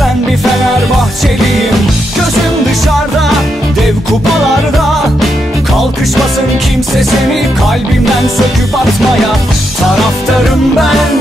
ben bir Fenerbahçeliyim. Gözüm dışarıda dev kupalarda. Kalkışmasın kimse seni kalbimden söküp atmaya. Taraftarım ben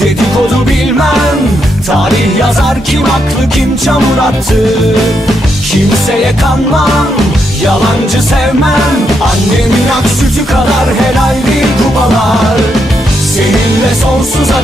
dedikodu bilmem. Tarih yazar kim haklı kim çamur attı? Kimseye kanmam Yalancı sevmem. Annemin ak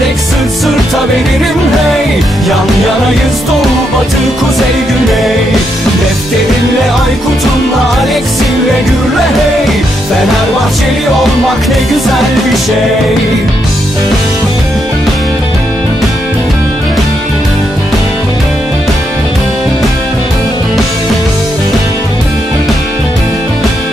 dek sırt sırta veririm hey. Yan yanayız doğu batı kuzey güney. Defterinle Aykut'unla Alex'inle Gürle hey. Fenerbahçeli olmak ne güzel bir şey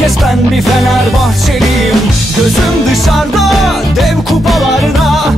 herkes ben bir Fenerbahçeliyim. Gözüm dışarıda, dev kupalarda.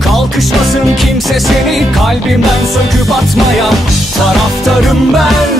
Kalkışmasın kimse seni kalbimden söküp atmaya. Taraftarım ben,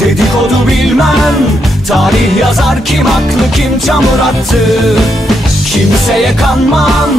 dedikodu bilmem. Tarih yazar kim haklı kim çamur attı? Kimseye kanmam,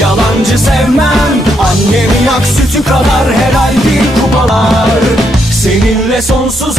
yalancı sevmem. Annemin ak sütü kadar helal bir kupalar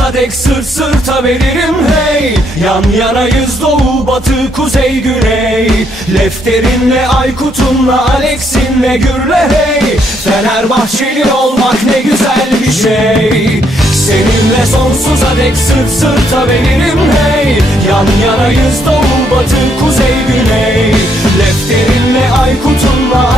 sonsuza dek sırt sırta veririm hey. Yan yanayız doğu batı kuzey güney. Lefterinle Aykut'unla Alex'inle Gürle hey. Fenerbahçeli olmak ne güzel bir şey. Seninle sonsuza dek sırt sırta veririm hey. Yan yanayız doğu batı kuzey güney. Lefterinle Aykut'unla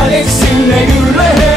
Alex'inle Gürle hey